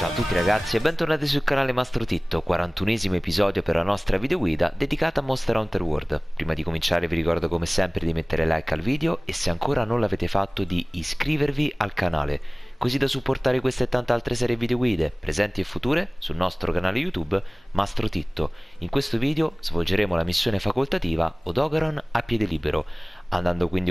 Ciao a tutti ragazzi e bentornati sul canale Mastro Titto, 41esimo episodio per la nostra videoguida dedicata a Monster Hunter World. Prima di cominciare vi ricordo come sempre di mettere like al video e se ancora non l'avete fatto di iscrivervi al canale, così da supportare queste e tante altre serie videoguide, presenti e future, sul nostro canale YouTube Mastro Titto. In questo video svolgeremo la missione facoltativa Odogaron a piede libero, andando quindi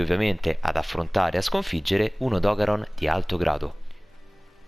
ovviamente ad affrontare e a sconfiggere un Odogaron di alto grado.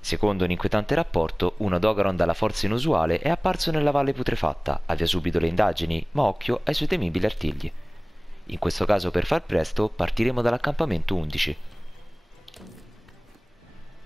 Secondo un inquietante rapporto, un Odogaron dalla forza inusuale è apparso nella valle putrefatta, avvia subito le indagini, ma occhio ai suoi temibili artigli. In questo caso, per far presto, partiremo dall'accampamento 11.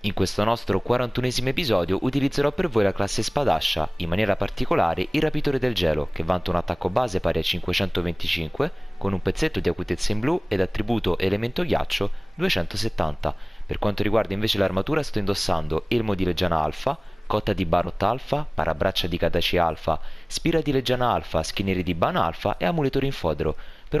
In questo nostro 41esimo episodio utilizzerò per voi la classe Spadascia, in maniera particolare il Rapitore del Gelo, che vanta un attacco base pari a 525, con un pezzetto di acutezza in blu ed attributo Elemento Ghiaccio 270, per quanto riguarda invece l'armatura sto indossando elmo di Leggiana Alfa, cotta di Barot Alfa, parabraccia di Kadashi Alfa, spira di Leggiana Alfa, schieneri di Ban Alfa e amuleto rinfodero per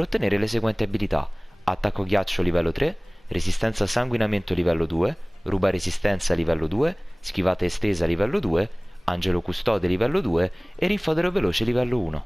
ottenere le seguenti abilità. Attacco ghiaccio livello 3, resistenza sanguinamento livello 2, ruba resistenza livello 2, schivata estesa livello 2, angelo custode livello 2 e rinfodero veloce livello 1.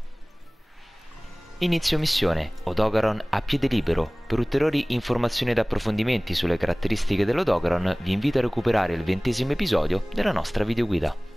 Inizio missione Odogaron a piede libero. Per ulteriori informazioni ed approfondimenti sulle caratteristiche dell'Odogaron vi invito a recuperare il ventesimo episodio della nostra videoguida.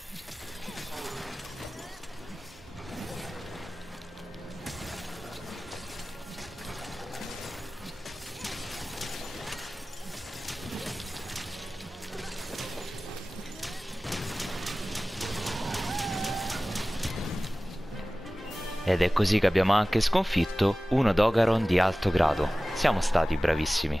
Ed è così che abbiamo anche sconfitto uno Dogaron di alto grado. Siamo stati bravissimi.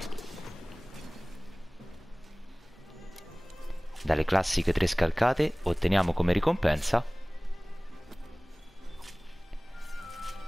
Dalle classiche tre scalcate otteniamo come ricompensa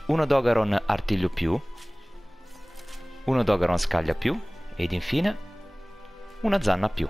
uno Dogaron artiglio più, uno Dogaron scaglia più ed infine una zanna più.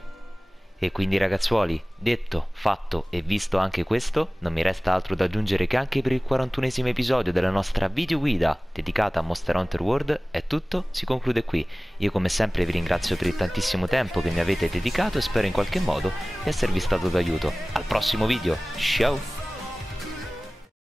E quindi ragazzuoli, detto, fatto e visto anche questo, non mi resta altro da aggiungere che anche per il 41esimo episodio della nostra video guida dedicata a Monster Hunter World è tutto, si conclude qui. Io come sempre vi ringrazio per il tantissimo tempo che mi avete dedicato e spero in qualche modo di esservi stato d'aiuto. Al prossimo video, ciao!